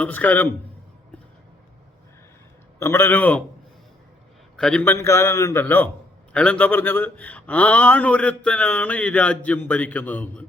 നമസ്കാരം. നമ്മുടെ ഒരു കരിമ്പൻകാരനുണ്ടല്ലോ അയാൾ എന്താ പറഞ്ഞത്? ആണൊരുത്തനാണ് ഈ രാജ്യം ഭരിക്കുന്നതെന്ന്.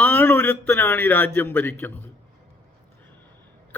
ആണൊരുത്തനാണ് ഈ രാജ്യം ഭരിക്കുന്നത്.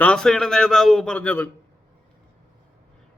കാസയുടെ നേതാവ് പറഞ്ഞത്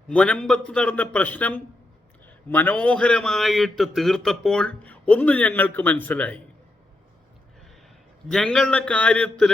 മുനമ്പത്ത് നടന്ന പ്രശ്നം മനോഹരമായിട്ട് തീർത്തപ്പോൾ ഒന്ന് ഞങ്ങൾക്ക് മനസ്സിലായി. ഞങ്ങളുടെ കാര്യത്തിൽ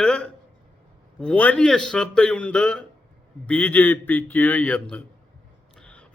വലിയ ശ്രദ്ധയുണ്ട് ബി ജെ പിക്ക് എന്ന്.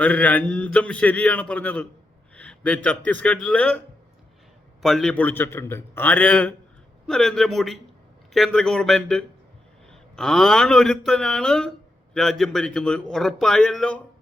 രണ്ടും ശരിയാണ് പറഞ്ഞത്. ദേ ഛത്തീസ്ഗഡിൽ പള്ളി പൊളിച്ചിട്ടുണ്ട്. ആര്? നരേന്ദ്രമോദി കേന്ദ്ര ഗവൺമെന്റ് ആണൊരുത്തനാണ് രാജ്യം ഭരിക്കുന്നത്. ഉറപ്പായല്ലോ.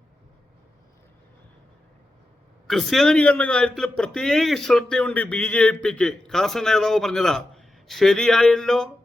ക്രിസ്ത്യാനികളുടെ കാര്യത്തിൽ പ്രത്യേക ശ്രദ്ധയുണ്ട് ബി ജെ പിക്ക്. കാസ നേതാവ് പറഞ്ഞതാ. ശരിയായല്ലോ.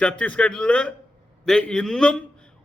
ഛത്തീസ്ഗഡിൽ ദേ ഇന്നും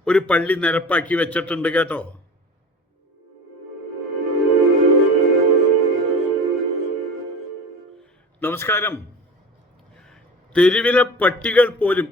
ഒരു പള്ളി നിരപ്പാക്കി വെച്ചിട്ടുണ്ട് കേട്ടോ. നമസ്കാരം. തെരുവിലെ പട്ടികൾ പോലും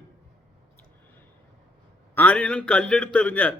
ആരെങ്കിലും കല്ലെടുത്തെറിഞ്ഞാൽ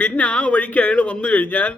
പിന്നെ ആ വഴിക്ക് അയാൾ വന്നു കഴിഞ്ഞാൽ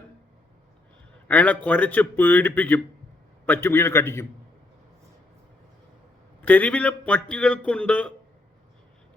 അയാളെ കുരച്ച് പേടിപ്പിക്കും പറ്റുമെങ്കിൽ കടിക്കും. തെരുവിലെ പട്ടികൾക്കുണ്ട്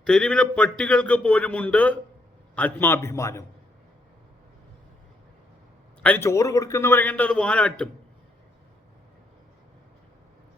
തെരുവിലെ പട്ടികൾക്ക് പോലുമുണ്ട് ആത്മാഭിമാനം. അതിന് ചോറ് കൊടുക്കുന്നവരെ കണ്ടത് വാലാട്ടും.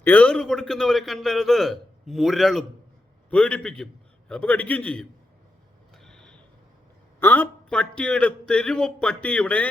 ഏറ് കൊടുക്കുന്നവരെ കണ്ടത് മുരളും പേടിപ്പിക്കും ചിലപ്പോൾ കടിക്കുകയും ചെയ്യും. ആ പട്ടിയുടെ തെരുവ് പട്ടിയുടെ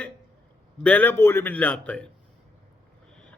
ബല പോലുമില്ലാത്ത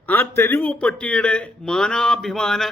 ആ തെരുവ് പട്ടിയുടെ മാനാഭിമാന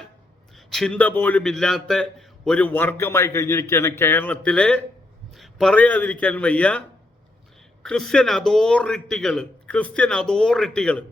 ചിന്ത പോലുമില്ലാത്ത ഒരു വർഗമായി കഴിഞ്ഞിരിക്കുകയാണ് കേരളത്തിലെ. പറയാതിരിക്കാൻ വയ്യ. ക്രിസ്ത്യൻ അതോറിറ്റികൾ ക്രിസ്ത്യൻ അതോറിറ്റികൾ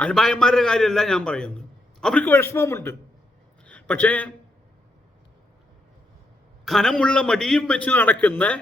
അൽമായന്മാരുടെ കാര്യമല്ല ഞാൻ പറയുന്നത്. അവർക്ക് വിഷമമുണ്ട്. പക്ഷേ ഖനമുള്ള മടിയും വെച്ച് നടക്കുന്ന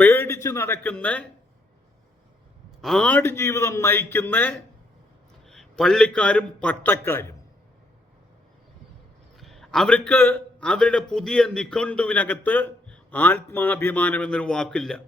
പേടിച്ച് നടക്കുന്ന ആട് ജീവിതം നയിക്കുന്ന പള്ളിക്കാരും പട്ടക്കാരും അവർക്ക് അവരുടെ പുതിയ നിഘണ്ടുവിനകത്ത് ആത്മാഭിമാനം എന്നൊരു വാക്കില്ല.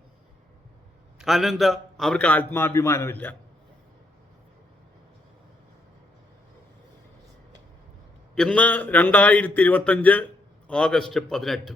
കാരണം എന്താ? അവർക്ക് ആത്മാഭിമാനമില്ല. ഇന്ന് രണ്ടായിരത്തി ഇരുപത്തഞ്ച് ഓഗസ്റ്റ് പതിനെട്ട്.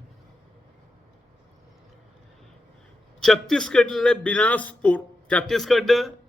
ഛത്തീസ്ഗഡിലെ ബിലാസ്പൂർ ഛത്തീസ്ഗഡ്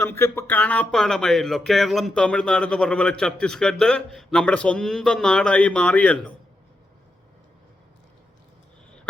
നമുക്കിപ്പോൾ കാണാപ്പാടമായല്ലോ. കേരളം തമിഴ്നാട് എന്ന് പറഞ്ഞ പോലെ ഛത്തീസ്ഗഡ് നമ്മുടെ സ്വന്തം നാടായി മാറിയല്ലോ.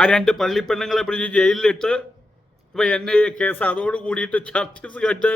ആ രണ്ട് പള്ളിപ്പെണ്ണുങ്ങളെ പിടിച്ച് ജയിലിലിട്ട് ഇപ്പൊ എൻ ഐ എ കേസ് അതോട് കൂടിയിട്ട് ഛത്തീസ്ഗഡ്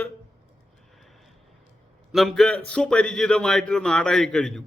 നമുക്ക് സുപരിചിതമായിട്ടൊരു നാടായി കഴിഞ്ഞു.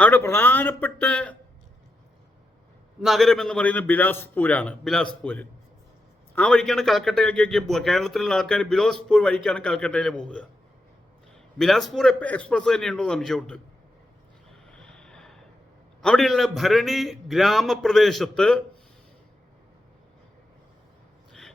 അവിടെ പ്രധാനപ്പെട്ട നഗരം എന്ന് പറയുന്നത് ബിലാസ്പൂരാണ്. ബിലാസ്പൂർ ആ വഴിക്കാണ് കൽക്കട്ടയിലേക്ക് പോവുക. കേരളത്തിലുള്ള ആൾക്കാർ ബിലാസ്പൂർ വഴിക്കാണ് കൽക്കട്ടയിൽ പോവുക. ബിലാസ്പൂർ എക്സ്പ്രസ് തന്നെയുണ്ടോ സംശയമുണ്ട് അവിടെയുള്ള ഭരണി ഗ്രാമപ്രദേശത്ത്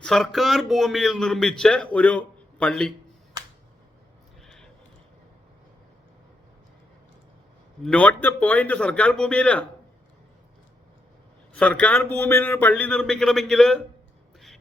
സർക്കാർ ഭൂമിയിൽ നിർമ്മിച്ച ഒരു പള്ളി. നോട്ട് ദ പോയിന്റ് സർക്കാർ ഭൂമിയിലാ. സർക്കാർ ഭൂമിയിൽ ഒരു പള്ളി നിർമ്മിക്കണമെങ്കിൽ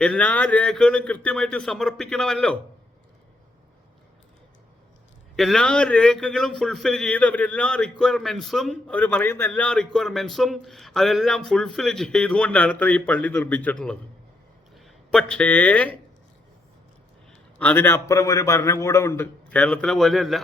എല്ലാ രേഖകളും കൃത്യമായിട്ട് സമർപ്പിക്കണമല്ലോ. എല്ലാ രേഖകളും ഫുൾഫിൽ ചെയ്ത് അവരെല്ലാ റിക്വയർമെന്റ്സും അവർ പറയുന്ന എല്ലാ റിക്വയർമെന്റ്സും അതെല്ലാം ഫുൾഫിൽ ചെയ്തുകൊണ്ടാണ് അത്ര ഈ പള്ളി നിർമ്മിച്ചിട്ടുള്ളത്. പക്ഷേ അതിനപ്പുറം ഒരു ഭരണകൂടമുണ്ട്. കേരളത്തിലെ പോലെയല്ല.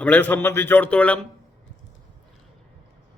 നമ്മളെ സംബന്ധിച്ചിടത്തോളം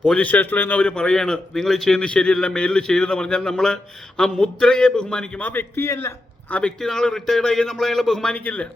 പോലീസ് സ്റ്റേഷനിൽ നിന്ന് അവർ പറയാണ് നിങ്ങൾ ചെയ്യുന്നത് ശരിയല്ല മേലിൽ ചെയ്തെന്ന് പറഞ്ഞാൽ നമ്മൾ ആ മുദ്രയെ ബഹുമാനിക്കും. ആ വ്യക്തിയല്ല. ആ വ്യക്തി നാളെ റിട്ടയർഡ് ആയി നമ്മൾ അയാളെ ബഹുമാനിക്കില്ല.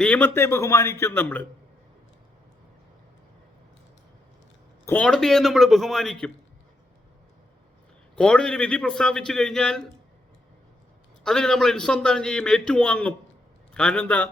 നിയമത്തെ ബഹുമാനിക്കും നമ്മൾ കോടതിയെ നമ്മൾ ബഹുമാനിക്കും. കോടതി ഒരു വിധി പ്രസ്താവിച്ചു കഴിഞ്ഞാൽ അതിന് നമ്മൾ അനുസന്ധാനം ചെയ്യും ഏറ്റുവാങ്ങും. കാരണം എന്താ?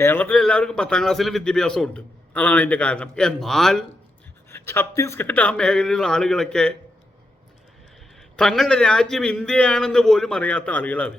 കേരളത്തിൽ എല്ലാവർക്കും പത്താം ക്ലാസ്സിലും വിദ്യാഭ്യാസമുണ്ട്. അതാണ് അതിന്റെ കാരണം. എന്നാൽ ഛത്തീസ്ഗഡ് ആ മേഖലയിലുള്ള ആളുകളൊക്കെ തങ്ങളുടെ രാജ്യം ഇന്ത്യയാണെന്ന് പോലും അറിയാത്ത ആളുകളാണ്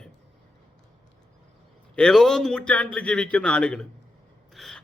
ഏതോ നൂറ്റാണ്ടിൽ ജീവിക്കുന്ന ആളുകൾ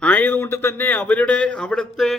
ആയതുകൊണ്ട് തന്നെ അവരുടെ അവിടുത്തെ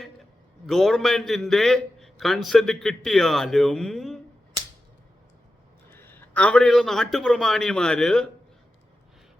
ഗവൺമെന്റിന്റെ കൺസെന്റ് കിട്ടിയാലും അവിടെയുള്ള നാട്ടുപ്രമാണിമാര്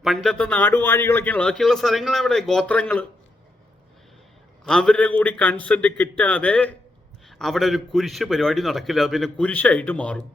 പണ്ടത്തെ നാടുവാഴികളൊക്കെ ബാക്കിയുള്ള സ്ഥലങ്ങൾ അവിടെ ഗോത്രങ്ങൾ അവരുടെ കൂടി കൺസെന്റ് കിട്ടാതെ അവിടെ ഒരു കുരിശ് പരിപാടി നടക്കില്ല. പിന്നെ കുരിശായിട്ട് മാറും.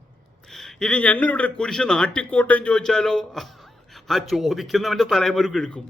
ഇനി ഞങ്ങളിവിടെ ഒരു കുരിശ് നാട്ടിക്കോട്ടെ എന്ന് ചോദിച്ചാലോ? ആ ചോദിക്കുന്നവന്റെ തലമുറ കിഴക്കും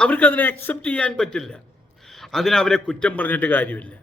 അവർക്ക് അതിനെ അക്സെപ്റ്റ് ചെയ്യാൻ പറ്റില്ല. അതിനവരെ കുറ്റം പറഞ്ഞിട്ട് കാര്യമില്ല.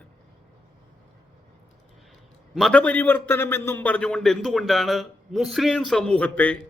മതപരിവർത്തനം എന്നും പറഞ്ഞുകൊണ്ട് എന്തുകൊണ്ടാണ് മുസ്ലിം സമൂഹത്തെ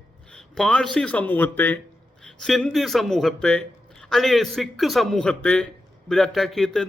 പാഴ്സി സമൂഹത്തെ സിന്ധി സമൂഹത്തെ അല്ലെങ്കിൽ സിഖ് സമൂഹത്തെ ഇവർ അറ്റാക്ക് ചെയ്ത്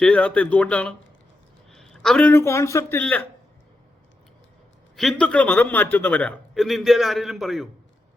ചെയ്യാത്ത എന്തുകൊണ്ടാണ്? അവരൊരു കോൺസെപ്റ്റ് ഇല്ല. ഹിന്ദുക്കൾ മതം മാറ്റുന്നവരാണ് എന്ന് ഇന്ത്യയിൽ ആരെങ്കിലും പറയൂ.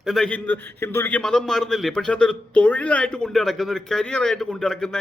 എന്താ ഹിന്ദു ഹിന്ദുവിലേക്ക് മതം മാറുന്നില്ലേ? പക്ഷെ അതൊരു തൊഴിലായിട്ട് കൊണ്ടു നടക്കുന്ന ഒരു കരിയറായിട്ട് കൊണ്ടു നടക്കുന്ന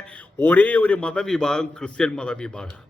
ഒരേ ഒരു മതവിഭാഗം ക്രിസ്ത്യൻ മതവിഭാഗം.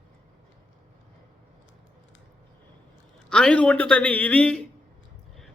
ആയതുകൊണ്ട് തന്നെ ഇനി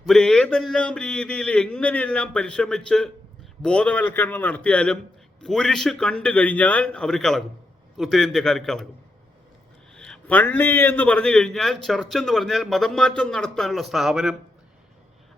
ഇവരേതെല്ലാം രീതിയിൽ എങ്ങനെയെല്ലാം പരിശ്രമിച്ച് ബോധവൽക്കരണം നടത്തിയാലും കുരിശ് കണ്ടു കഴിഞ്ഞാൽ അവർ കളകും ഉത്തരേന്ത്യക്കാർ കളകും പള്ളി എന്ന് പറഞ്ഞു കഴിഞ്ഞാൽ ചർച്ച് എന്ന് പറഞ്ഞാൽ മതം മാറ്റം നടത്താനുള്ള സ്ഥാപനം.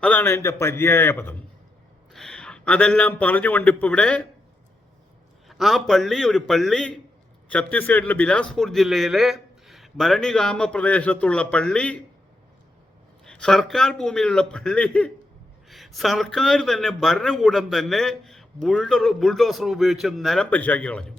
അതാണ് എന്റെ പര്യായ പദം. അതെല്ലാം പറഞ്ഞുകൊണ്ട് ഇപ്പോൾ ഇവിടെ ആ പള്ളി ഒരു പള്ളി ഛത്തീസ്ഗഡിലെ ബിലാസ്പൂർ ജില്ലയിലെ ഭരണി ഗ്രാമപ്രദേശത്തുള്ള പള്ളി സർക്കാർ ഭൂമിയിലുള്ള പള്ളി സർക്കാർ തന്നെ ഭരണകൂടം തന്നെ ബുൾഡർ ബുൾഡോസർ ഉപയോഗിച്ച് നിലം പരിശാക്കി കളഞ്ഞു.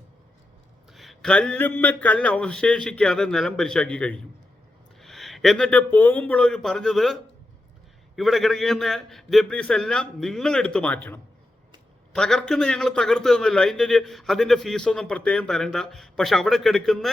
കല്ലുമ്മ കല്ല് അവശേഷിക്കാതെ നിലം പരിശാക്കി കഴിഞ്ഞു. എന്നിട്ട് പോകുമ്പോൾ അവർ പറഞ്ഞത് ഇവിടെ കിടക്കുന്ന ഡെബ്രീസ് എല്ലാം നിങ്ങളെടുത്ത് മാറ്റണം. തകർക്കുന്ന ഞങ്ങൾ തകർത്ത് തന്നല്ലോ അതിന്റെ അതിന്റെ ഫീസൊന്നും പ്രത്യേകം തരണ്ട. പക്ഷെ അവിടെ കിടക്കുന്ന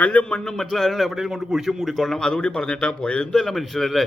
കല്ലും മണ്ണും മറ്റുള്ള കാര്യങ്ങൾ എവിടെയും കൊണ്ട് കുഴിച്ചു മൂടിക്കൊള്ളണം. അതുകൂടി പറഞ്ഞിട്ടാണ് പോയത്. എന്തല്ല മനുഷ്യരല്ലേ?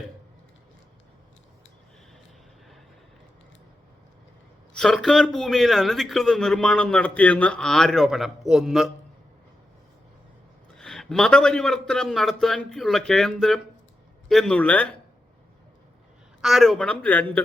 സർക്കാർ ഭൂമിയിൽ അനധികൃത നിർമ്മാണം നടത്തിയെന്ന ആരോപണം. ഒന്ന്. മതപരിവർത്തനം നടത്താനുള്ള കേന്ദ്രം എന്നുള്ള ആരോപണം. രണ്ട്.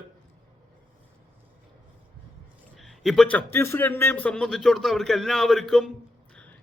ഇപ്പൊ ഛത്തീസ്ഗഡിനെ സംബന്ധിച്ചിടത്തോളം അവർക്ക് എല്ലാവർക്കും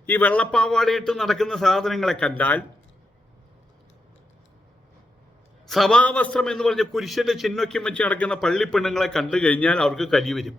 ഈ വെള്ളപ്പാവാടയിട്ട് നടക്കുന്ന സാധനങ്ങളെ കണ്ടാൽ സഭാവസ്ത്രം എന്ന് പറഞ്ഞ കുരിശന്റെ ചിഹ്നൊക്കെ വെച്ച് നടക്കുന്ന പള്ളിപ്പെണ്ണുങ്ങളെ കണ്ടു കഴിഞ്ഞാൽ അവർക്ക് കലി വരും.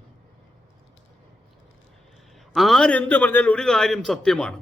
ആരെന്ത് പറഞ്ഞാൽ ഒരു കാര്യം സത്യമാണ്.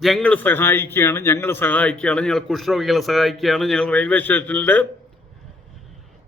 ഞങ്ങൾ സഹായിക്കുകയാണ് ഞങ്ങൾ സഹായിക്കുകയാണ് ഞങ്ങൾ കുഷ്ഠരോഗികളെ സഹായിക്കുകയാണ് ഞങ്ങൾ റെയിൽവേ സ്റ്റേഷനിൽ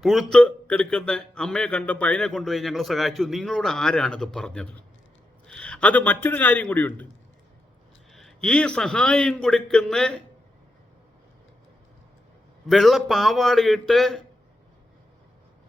പുഴുത്ത് കെടുക്കുന്ന അമ്മയെ കണ്ടപ്പോൾ അതിനെ കൊണ്ടുപോയി ഞങ്ങൾ സഹായിച്ചു. നിങ്ങളോട് ആരാണിത് പറഞ്ഞത്? അത് മറ്റൊരു കാര്യം കൂടിയുണ്ട്. ഈ സഹായം കൊടുക്കുന്ന വെള്ളപ്പാവാടയിട്ട്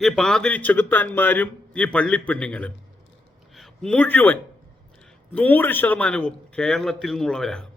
ഈ പാതിരി ചെകുത്താന്മാരും ഈ പള്ളിപ്പെണ്ണുങ്ങളും മുഴുവൻ നൂറ് ശതമാനവും കേരളത്തിൽ നിന്നുള്ളവരാണ്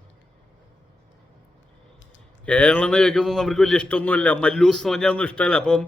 കേരളം എന്ന് കേൾക്കുന്നത് അവർക്ക് വലിയ ഇഷ്ടമൊന്നുമില്ല. മല്ലൂസ് എന്ന് പറഞ്ഞാൽ ഒന്നും ഇഷ്ടമല്ല. അപ്പം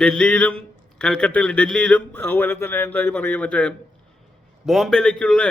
ഡൽഹിയിലും കൽക്കട്ടയിൽ ഡൽഹിയിലും അതുപോലെ തന്നെ എന്തായാലും പറയുക മറ്റേ ബോംബെയിലേക്കുള്ള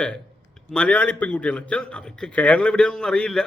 മലയാളി പെൺകുട്ടികൾ അവർക്ക് കേരളം എവിടെയാണെന്ന് അറിയില്ല.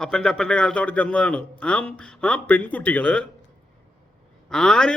അപ്പന്റെ അപ്പന്റെ കാലത്ത് അവിടെ ചെന്നതാണ് ആ ആ പെൺകുട്ടികൾ ആരെ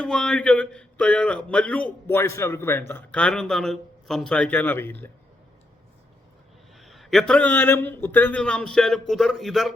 തയ്യാറ മല്ലു ബോയ്സിന് അവർക്ക് വേണ്ട കാരണം എന്താണ് സംസാരിക്കാൻ അറിയില്ല എത്ര കാലം ഉത്തരേന്ത്യയിൽ താമസിച്ചാലും കുതർ ഇതർ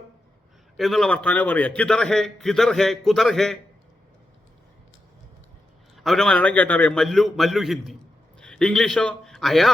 എന്നുള്ള വർത്താനം പറയുക കിതർ ഹേ കിതർ ഹേ കുതർ ഹേ അവരുടെ മലയാളം കേട്ടറിയാം മല്ലു മല്ലു ഹിന്ദി ഇംഗ്ലീഷോ അയാ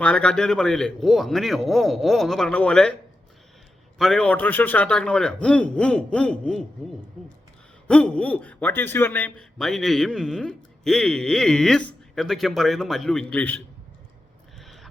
പാലക്കാട്ടുകാർ പറയില്ലേ ഓ അങ്ങനെയോ ഓ എന്ന് പറഞ്ഞ പോലെ പഴയ ഓട്ടോറിക്ഷ സ്റ്റാർട്ടാക്കണ പോലെ. What is your name my name is എന്നൊക്കെയും പറയുന്ന മല്ലു ഇംഗ്ലീഷ്.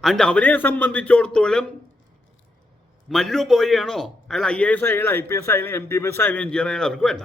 ആൻഡ് അവരെ സംബന്ധിച്ചിടത്തോളം മല്ലു പോയാണോ അയാൾ ഐ എ എസ് ആയാലും ഐ പി എസ് ആയാലും എം ബി ബി എസ് ആയാലും എഞ്ചിനീയർ ആയാലും അവർക്ക് വേണ്ട.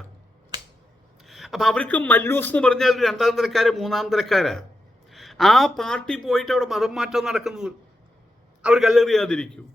അപ്പം അവർക്ക് മല്ലൂസ് എന്ന് പറഞ്ഞാൽ രണ്ടാം തരക്കാര് മൂന്നാം തരക്കാരാണ് ആ പാർട്ടി പോയിട്ട് അവിടെ മതം മാറ്റം നടക്കുന്നത്. അവർ കല്ലെറിയാതിരിക്കും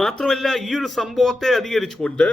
മാത്രമല്ല ഈ ഒരു സംഭവത്തെ അധികരിച്ചുകൊണ്ട്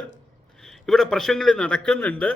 ഇവിടെ പ്രശ്നങ്ങൾ നടക്കുന്നുണ്ട്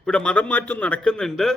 ഇവിടെ മതം മാറ്റം നടക്കുന്നുണ്ട്.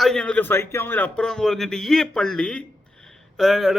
അത് ഞങ്ങൾക്ക് സഹിക്കാവുന്നതിലപ്പുറം എന്ന് പറഞ്ഞിട്ട് ഈ പള്ളി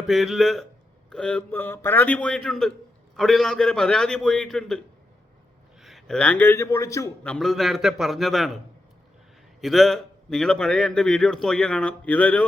പേരിൽ പരാതി പോയിട്ടുണ്ട്. അവിടെയുള്ള ആൾക്കാരെ പരാതി പോയിട്ടുണ്ട്. എല്ലാം കഴിഞ്ഞ് പൊളിച്ചു. നമ്മൾ നേരത്തെ പറഞ്ഞതാണ്. ഇത് നിങ്ങളുടെ പഴയ എന്റെ വീഡിയോ എടുത്ത് നോക്കിയാൽ കാണാം. ഇതൊരു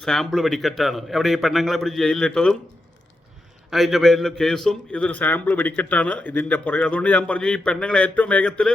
സാമ്പിൾ വെടിക്കെട്ടാണ്. എവിടെ ഈ പെണ്ണുങ്ങളെ പിടിച്ച് ജയിലിലിട്ടതും അതിന്റെ പേരിൽ കേസും ഇതൊരു സാമ്പിൾ വെടിക്കെട്ടാണ് ഇതിന്റെ പുറകെ. അതുകൊണ്ട് ഞാൻ പറഞ്ഞു ഈ പെണ്ണുങ്ങൾ ഏറ്റവും വേഗത്തിൽ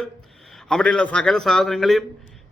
അവിടെയുള്ള സകല സാധനങ്ങളെയും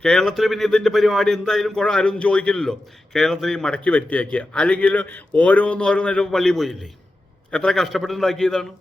കേരളത്തിൽ പിന്നെ ഇതിന്റെ പരിപാടി എന്തായാലും കുഴ ആരും ചോദിക്കില്ലല്ലോ. കേരളത്തിൽ മടക്കി വരുത്തിയാക്കിയ അല്ലെങ്കിൽ ഓരോന്നോരോന്നേരം പള്ളി പോയില്ലേ? എത്ര കഷ്ടപ്പെട്ടുണ്ടാക്കിയതാണ്?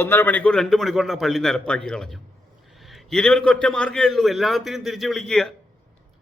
ഒന്നര മണിക്കൂർ രണ്ട് മണിക്കൂറിന്റെ പള്ളി നിരപ്പാക്കി കളഞ്ഞു. ഇനി ഇവർക്ക് ഒറ്റ മാർഗമേ ഉള്ളൂ. എല്ലാത്തിനും തിരിച്ചു വിളിക്കുക.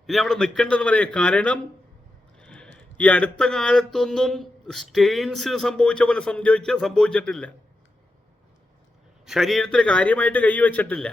ഇനി അവിടെ നിൽക്കേണ്ടത് പറയുക കാരണം ഈ അടുത്ത കാലത്തൊന്നും സ്റ്റെയിൻസ് സംഭവിച്ച പോലെ സംഭവിച്ച സംഭവിച്ചിട്ടില്ല. ശരീരത്തിൽ കാര്യമായിട്ട് കൈവച്ചിട്ടില്ല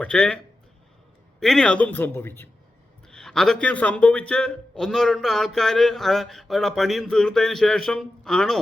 പക്ഷേ ഇനി അതും സംഭവിക്കും. അതൊക്കെ സംഭവിച്ച് ഒന്നോ രണ്ടോ ആൾക്കാർ അവരുടെ പണിയും തീർത്തതിന് ശേഷം ആണോ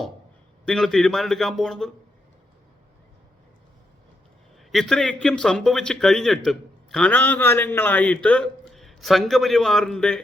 നിങ്ങൾ തീരുമാനമെടുക്കാൻ പോണത്? ഇത്രയൊക്കെയും സംഭവിച്ച് കഴിഞ്ഞിട്ടും കലാകാലങ്ങളായിട്ട് സംഘപരിവാറിന്റെ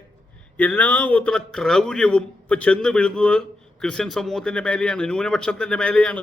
എല്ലാ വിധത്തിലുള്ള ക്രൗര്യവും ഇപ്പം ചെന്ന് വീഴുന്നത് ക്രിസ്ത്യൻ സമൂഹത്തിന്റെ മേലെയാണ് ന്യൂനപക്ഷത്തിന്റെ മേലെയാണ്.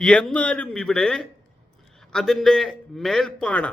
എന്നാലും ഇവിടെ അതിന്റെ മേൽപ്പാട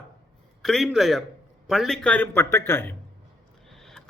ക്രീം ലെയർ പള്ളിക്കാരും പട്ടക്കാരും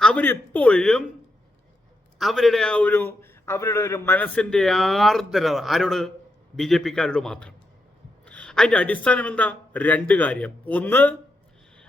അവരെപ്പോഴും അവരുടെ ആ ഒരു അവരുടെ ഒരു മനസ്സിന്റെ ആർദ്രത ആരോട്? ബി ജെ പിക്കാരോട് മാത്രം. അതിന്റെ അടിസ്ഥാനം എന്താ? രണ്ട് കാര്യം. ഒന്ന്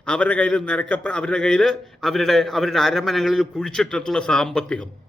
അവരുടെ കയ്യിൽ നിരക്കപ്പ അവരുടെ കയ്യിൽ അവരുടെ അവരുടെ അരമനകളിൽ കുഴിച്ചിട്ടിട്ടുള്ള സാമ്പത്തികം.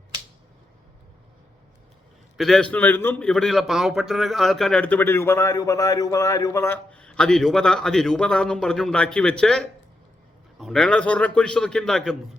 വിദേശത്ത് നിന്ന് വരുന്നു ഇവിടെയുള്ള പാവപ്പെട്ട ആൾക്കാരുടെ അടുത്ത് വേണ്ടി രൂപത രൂപത രൂപത രൂപത അതിരൂപത അതിരൂപത എന്നും പറഞ്ഞുണ്ടാക്കി വെച്ച് അതുകൊണ്ടാണ് സ്വർണക്കുരിശതൊക്കെ ഉണ്ടാക്കുന്നത്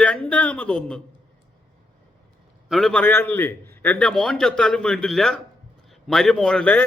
രണ്ടാമതൊന്ന് നമ്മൾ പറയാറില്ലേ എന്റെ മോൻ ചത്താലും വേണ്ടില്ല മരുമോളുടെ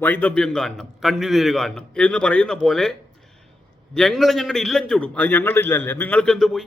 വൈദവ്യം കാണണം കണ്ണുനീര് കാണണം എന്ന് പറയുന്ന പോലെ ഞങ്ങൾ ഞങ്ങളുടെ ഇല്ലം ചൂടും. അത് ഞങ്ങളുടെ ഇല്ലല്ലേ? നിങ്ങൾക്ക് എന്ത് പോയി?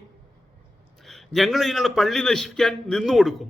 ഞങ്ങൾ നിങ്ങളുടെ പള്ളി നശിപ്പിക്കാൻ നിന്നു കൊടുക്കും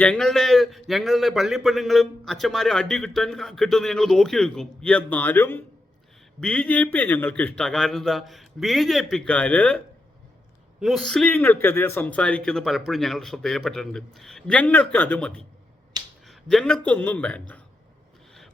ഞങ്ങളുടെ ഞങ്ങളുടെ പള്ളിപ്പെണ്ണുങ്ങളും അച്ഛന്മാരെ അടി കിട്ടാൻ കിട്ടുമെന്ന് ഞങ്ങൾ നോക്കി നിൽക്കും. എന്നാലും ബി ജെ പിയെ ഞങ്ങൾക്ക് ഇഷ്ടമാണ് കാരണം എന്താ? ബി ജെ പിക്കാർ മുസ്ലിങ്ങൾക്കെതിരെ സംസാരിക്കുന്നത് പലപ്പോഴും ഞങ്ങളുടെ ശ്രദ്ധയിൽപ്പെട്ടിട്ടുണ്ട്. ഞങ്ങൾക്ക് അത് മതി. ഞങ്ങൾക്കൊന്നും വേണ്ട.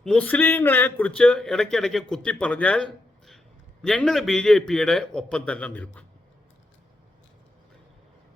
മുസ്ലിങ്ങളെ കുറിച്ച് ഇടയ്ക്കിടയ്ക്ക് കുത്തി പറഞ്ഞാൽ ഞങ്ങൾ ബി ജെ പിയുടെ ഒപ്പം തന്നെ നിൽക്കും.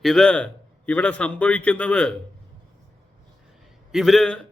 ഇത് ഇവിടെ സംഭവിക്കുന്നത് ഇവർ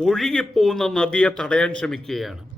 ഒഴുകിപ്പോകുന്ന നദിയെ തടയാൻ ശ്രമിക്കുകയാണ്.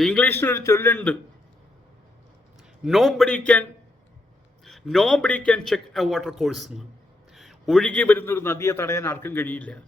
ഇംഗ്ലീഷിലൊരു ചൊല്ലുണ്ട്. Nobody can nobody can check a water course എന്ന്. ഒഴുകി വരുന്നൊരു നദിയെ തടയാൻ ആർക്കും കഴിയില്ല.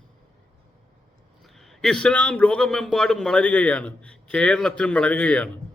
ഇസ്ലാം ലോകമെമ്പാടും വളരുകയാണ്. കേരളത്തിലും വളരുകയാണ്.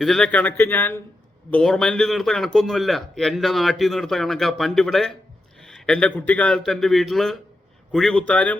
ഇതിന്റെ കണക്ക് ഞാൻ ഗവൺമെന്റ് നിർത്ത കണക്കൊന്നുമില്ല. എന്റെ നാട്ടിൽ നിർത്ത കണക്കാണ് പണ്ടിവിടെ എന്റെ കുട്ടിക്കാലത്ത് എന്റെ വീട്ടിൽ കുഴി കുത്താനും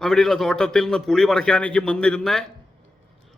അവിടെയുള്ള തോട്ടത്തിൽ നിന്ന് പുളി പറിക്കാനേക്കും വന്നിരുന്ന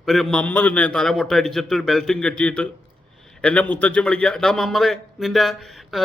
ഒരു മമ്മദിനെ തല അടിച്ചിട്ട് ഒരു ബെൽറ്റും കെട്ടിയിട്ട് എന്റെ മുത്തച്ഛൻ വിളിക്കുക ഡാ മമ്മതെ നിന്റെ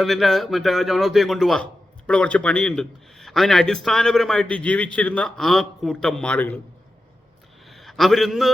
നിന്റെ മറ്റേ ജനത്തെയും കൊണ്ടുവാ ഇവിടെ കുറച്ച് പണിയുണ്ട്. അങ്ങനെ അടിസ്ഥാനപരമായിട്ട് ജീവിച്ചിരുന്ന ആ കൂട്ടം ആളുകൾ അവരിന്ന്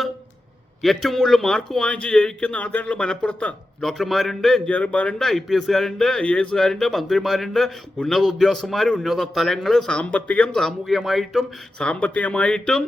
ഏറ്റവും കൂടുതൽ മാർക്ക് വാങ്ങിച്ച് ജയിക്കുന്ന ആൾക്കാരുടെ മലപ്പുറത്ത്. ഡോക്ടർമാരുണ്ട് എഞ്ചിനീയർമാരുണ്ട് ഐ പി എസ്കാരുണ്ട് ഐ എ എസുകാരുണ്ട് മന്ത്രിമാരുണ്ട്. ഉന്നത ഉദ്യോഗസ്ഥന്മാർ ഉന്നത തലങ്ങൾ സാമ്പത്തികം സാമൂഹികമായിട്ടും സാമ്പത്തികമായിട്ടും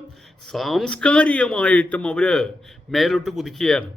സാംസ്കാരികമായിട്ടും അവർ മേലോട്ട് കുതിക്കുകയാണ്.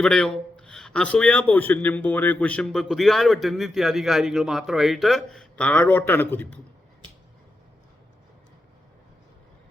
ഇവിടെയോ? അസൂയ പൗശന്യം പോലെ കുശുമ്പ് കുതികാല എന്നിത്യാദി കാര്യങ്ങൾ മാത്രമായിട്ട് താഴോട്ടാണ് കുതിപ്പ്.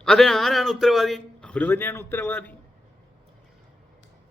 അതിനാരാണ് ഉത്തരവാദി? അവർ തന്നെയാണ് ഉത്തരവാദി.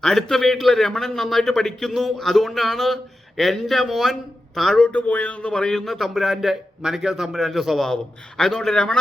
അടുത്ത വീട്ടിലെ രമണൻ നന്നായിട്ട് പഠിക്കുന്നു. അതുകൊണ്ടാണ് എന്റെ മോൻ താഴോട്ട് പോയതെന്ന് പറയുന്ന തമ്പുരാന്റെ മനക്കൽ തമ്പുരാന്റെ സ്വഭാവം. അതുകൊണ്ട് രമണ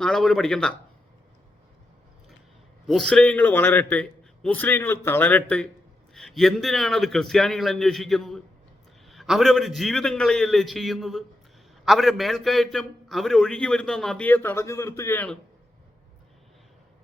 നാളെ പോലും പഠിക്കണ്ട. മുസ്ലിങ്ങൾ വളരട്ടെ മുസ്ലിങ്ങൾ തളരട്ടെ. എന്തിനാണ് അത് ക്രിസ്ത്യാനികൾ അന്വേഷിക്കുന്നത്? അവരവർ ജീവിതങ്ങളെയല്ലേ ചെയ്യുന്നത്? അവരുടെ മേൽക്കയറ്റം അവരൊഴുകി വരുന്ന നദിയെ തടഞ്ഞു നിർത്തുകയാണ്.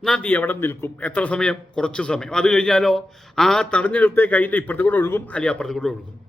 നദി എവിടെ നിൽക്കും. എത്ര സമയം? കുറച്ച് സമയം. അത് കഴിഞ്ഞാലോ? ആ തടഞ്ഞു നിർത്തിയ കയ്യിൽ ഇപ്പുറത്ത് കൂടെ ഒഴുകും അല്ലെങ്കിൽ അപ്പുറത്ത് കൂടെ ഒഴുകും.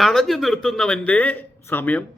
തടഞ്ഞു നിർത്തുന്നവന്റെ സമയം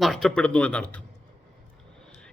നഷ്ടപ്പെടുന്നു എന്നർത്ഥം.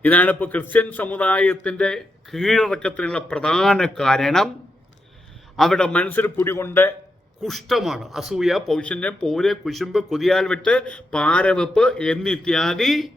ഇതാണ് ഇപ്പോൾ ക്രിസ്ത്യൻ സമുദായത്തിന്റെ കീഴടക്കത്തിനുള്ള പ്രധാന കാരണം. അവരുടെ മനസ്സിൽ കുടികൊണ്ട് കുഷ്ഠമാണ്. അസൂയ പൗഷന്യം പോര് കുശുമ്പ് കുതിയാൽ വെട്ട് പാരവെപ്പ് എന്നിത്യാദി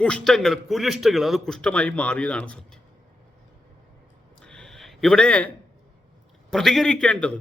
കുഷ്ഠങ്ങൾ കുരിഷ്ടകൾ അത് കുഷ്ഠമായി മാറിയതാണ് സത്യം. ഇവിടെ പ്രതികരിക്കേണ്ടത്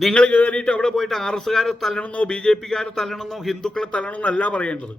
നിങ്ങൾ കയറിയിട്ട് അവിടെ പോയിട്ട് ആർ എസ്സുകാരെ തല്ലണമെന്നോ ബി ജെ പിക്കാരെ തല്ലണമെന്നോ ഹിന്ദുക്കളെ തല്ലണമെന്നല്ല പറയേണ്ടത്.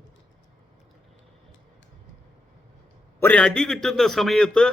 ഒരടി കിട്ടുന്ന സമയത്ത്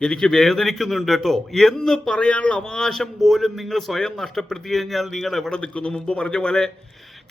എനിക്ക് വേദനിക്കുന്നുണ്ട് കേട്ടോ. എന്ന് പറയാനുള്ള അവകാശം പോലും നിങ്ങൾ സ്വയം നഷ്ടപ്പെടുത്തി കഴിഞ്ഞാൽ നിങ്ങൾ എവിടെ നിൽക്കുന്നു? മുമ്പ് പറഞ്ഞ പോലെ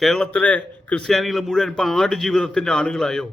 കേരളത്തിലെ ക്രിസ്ത്യാനികൾ മുഴുവൻ ഇപ്പം ആട് ജീവിതത്തിന്റെ ആളുകളായോ?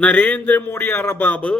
നരേന്ദ്രമോദി അറബാബ്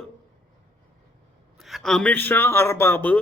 അമിത്ഷാ അറബാബ്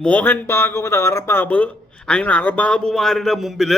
മോഹൻ ഭാഗവത് അറബാബ് അങ്ങനെ അറബാബുമാരുടെ മുമ്പിൽ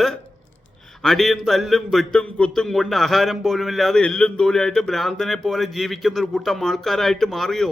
അടിയും തല്ലും വെട്ടും കുത്തും കൊണ്ട് ആഹാരം പോലുമില്ലാതെ എല്ലും തോലിയായിട്ട് ഭ്രാന്തനെ പോലെ ജീവിക്കുന്ന ഒരു കൂട്ടം ആൾക്കാരായിട്ട് മാറിയോ?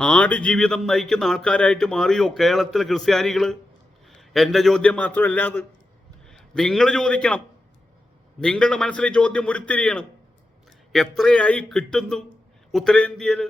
ആട് ജീവിതം നയിക്കുന്ന ആൾക്കാരായിട്ട് മാറിയോ കേരളത്തിലെ ക്രിസ്ത്യാനികൾ എന്റെ ചോദ്യം മാത്രമല്ല അത്. നിങ്ങൾ ചോദിക്കണം. നിങ്ങളുടെ മനസ്സിലെ ചോദ്യം ഉരുത്തിരിയണം. എത്രയായി കിട്ടുന്നു ഉത്തരേന്ത്യയിൽ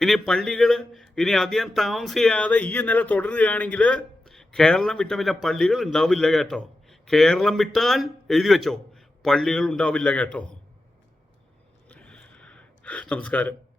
ഇനി പള്ളികൾ ഇനി അധികം താമസിയാതെ ഈ നില തുടരുകയാണെങ്കിൽ കേരളം വിട്ട പിന്നെ പള്ളികൾ ഉണ്ടാവില്ല കേട്ടോ. കേരളം വിട്ടാൽ എഴുതി വെച്ചോ. പള്ളികൾ ഉണ്ടാവില്ല കേട്ടോ. നമസ്കാരം.